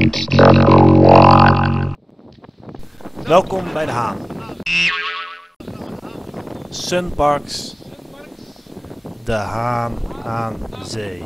It's one. Welkom bij de Haan. Sunparks. De Haan aan Zee.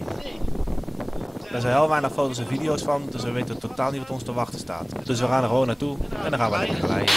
Er zijn heel weinig foto's en video's van, dus we weten totaal niet wat ons te wachten staat. Dus we gaan er gewoon naartoe en dan gaan we lekker glijden.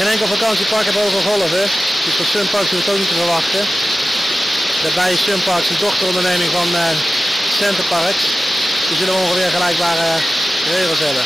Geen enkel vakantiepark heeft over golven. Dus van Sunparks hoef ik ook niet te verwachten. Daarbij is Sunparks een dochteronderneming van uh, Centerparks. Die zullen ongeveer gelijkbare regels hebben.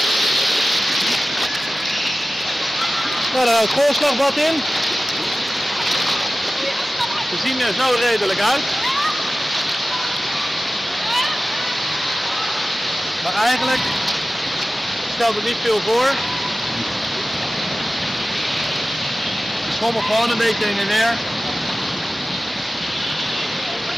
Nou, daar houdt het golfslagbad in. Ze zien er zo redelijk uit. Maar eigenlijk stelt het niet veel voor. Schommel gewoon een beetje heen en weer.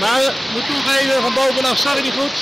Maar ik moet toegeven, van bovenaf zag ik niet goed.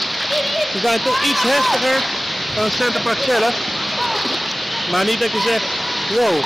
Ze zijn toch iets heftiger dan het Centerpark zelf. Maar niet dat je zegt, wow.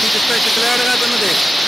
Ziet er spectaculairder uit dan het is.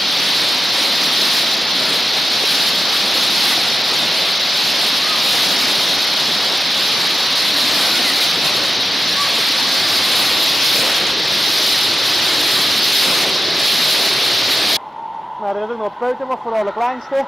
Nou, er is ook nog een peuterwacht voor de allerkleinste.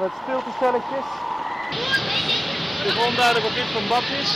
Met speeltoestelletjes. Het is onduidelijk wat dit voor een bad is.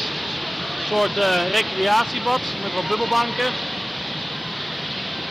Een soort uh, recreatiebad met wat bubbelbanken.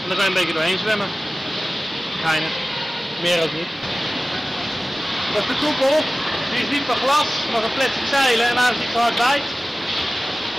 En daar kan je een beetje doorheen zwemmen. Geinig. Meer ook niet. Dat de koepel. Die is niet van glas, maar van plastic zeilen. En aangezien het zo hard waait,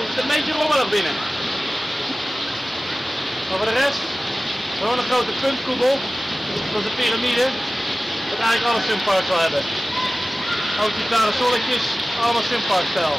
is het een beetje rommelig binnen. Maar voor de rest, gewoon een grote puntkoepel. Dat een piramide. Dat eigenlijk alle sunparks wel hebben. Ook die kleine zonnetjes, allemaal sunpark stijl.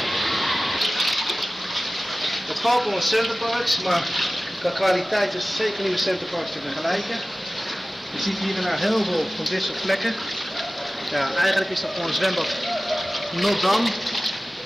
Het valt onder centerparks, maar qua kwaliteit is zeker niet met centerparks te vergelijken. Je ziet hier naar heel veel van dit soort vlekken. Ja, eigenlijk is dat voor een zwembad not done.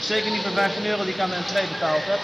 Zeker niet voor 15 euro die ik aan de entree betaald heb.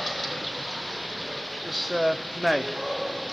Dus uh, nee,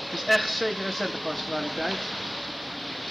het is echt zeker een centerparks kwaliteit.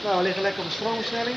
Nou, we liggen lekker op de stroomversnelling.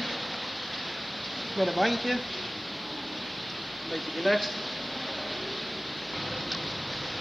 Met een bandje. Een beetje relaxed.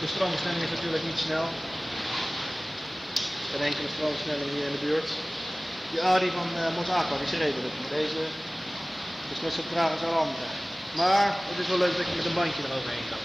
De stroomversnelling is natuurlijk niet snel. Geen enkele stroomversnelling hier in de buurt. Die Audi van uh, is redelijk. Deze is net zo traag als alle andere. Maar het is wel leuk dat je met een bandje eroverheen kan.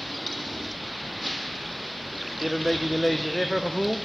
Je hebt een beetje de Lazy River gevoel.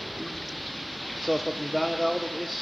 Zoals dat in dat is.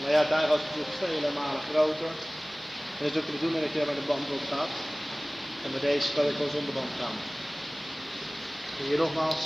Maar ja, daar was het natuurlijk vele malen groter. En het is ook de bedoeling dat je met een band op gaat. En bij deze kan ik gewoon zonder band gaan. Hier nogmaals,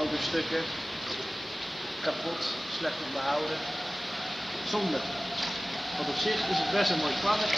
autostukken, kapot, slecht onderhouden. Zonde. Want op zich is het best een mooi park.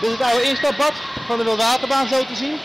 Dit is het oude instapbad van de wildwaterbaan zo te zien.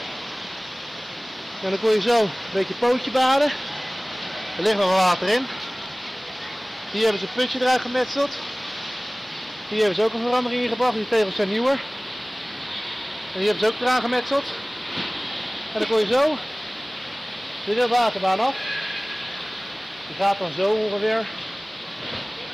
En dan kon je zo een beetje pootje baden. Er ligt nog wel water in. Hier hebben ze een putje eruit gemetseld. Hier hebben ze ook een verandering in gebracht. Die tegels zijn nieuwer. En hier hebben ze ook eraan gemetseld. En dan kon je zo de waterbaan af. Die gaat dan zo ongeveer.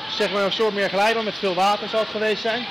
Zeg maar een soort meer glijbaan met veel water zal het geweest zijn.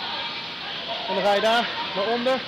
En dan ga je daar naar onder.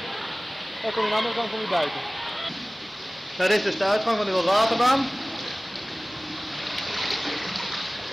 Dan kom je aan de andere kant van je buiten. Nou, dit is dus de uitgang van de waterbaan.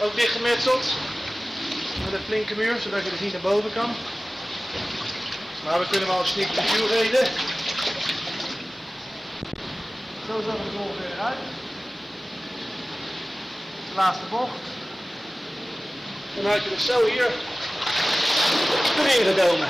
Ook dicht gemetseld. Met een flinke muur, zodat je dus niet naar boven kan. Maar we kunnen wel een sneak preview reden. Zo zag het er ongeveer uit. De laatste bocht. En dan had je dus zo hier erin gekomen.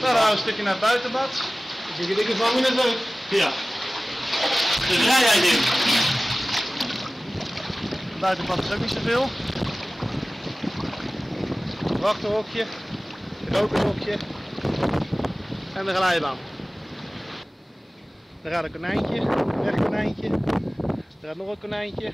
Nou, dan gaan we een stukje naar het buitenbad. Dan zie je dikke vangen ook. Ja. Dus rij jij in. Het buitenbad is ook niet zoveel. Wachterhokje, een rokerhokje en de glijbaan. Daar gaat een konijntje, weg konijntje. Daar gaat nog een konijntje.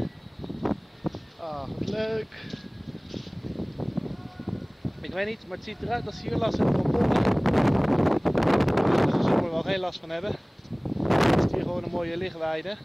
Ah, leuk. Ik weet niet, maar het ziet eruit als ze hier last hebben van bommen. Daar zullen we wel geen last van hebben. Het is hier gewoon een mooie lichtweide.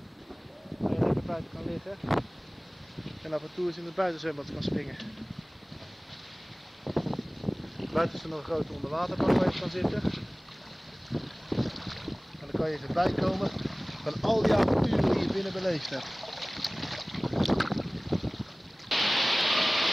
Waar je lekker buiten kan liggen. En af en toe eens in het buitenzwembad kan springen. Buiten is er nog een grote onderwaterbank waar je kan zitten. En dan kan je even bijkomen van al die avonturen die je binnen beleefd hebt.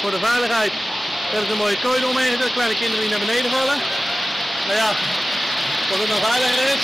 Voor de veiligheid hebben ze een mooie kooi omheen gezet, kleine kinderen die naar beneden vallen. Nou ja, als het nou veiliger is,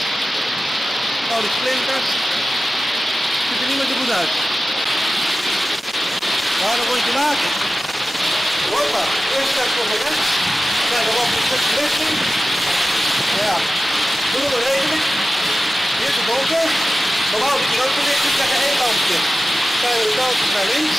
al die splinters, ziet er niet meer zo goed uit. We gaan een rondje maken. Hoppa, eerst kijk naar rechts. Kijken wat een stukje richting. Nou ja, doen we redelijk. Hier is de donker. Normaal zit hier ook een licht, dus krijg je één lampje. Kijken we de naar links.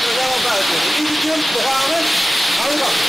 En we zijn al buiten. Easy jump, we gaan we. Hou je vast.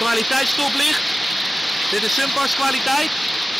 Kwaliteitsstoplicht. Dit is Sunpass kwaliteit.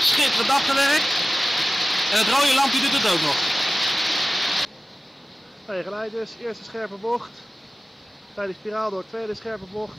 Schitterend afgewerkt. En het rode lampje doet het ook nog. Hey, geleiders, eerste scherpe bocht. Tijdens spiraal door, tweede scherpe bocht.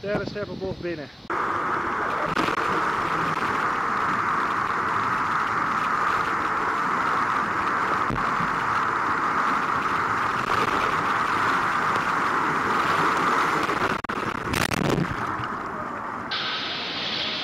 Derde scherpe bocht binnen.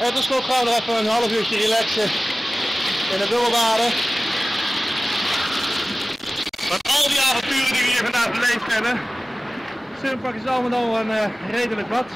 En tot slot gaan we nog even een half uurtje relaxen in de bubbelbaden. Van al die avonturen die we hier vandaag beleefd hebben. Sunpark is allemaal een uh, redelijk wat.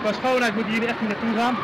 Qua schoonheid moet je hier echt niet naartoe gaan.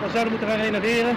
Dan zouden we moeten gaan renoveren.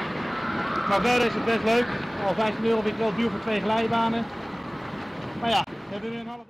Maar verder is het best leuk. Al 15 euro vind ik wel duur voor twee glijbanen. Maar ja, we hebben weer een half...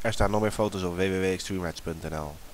Er staan nog meer foto's op www.extremerides.nl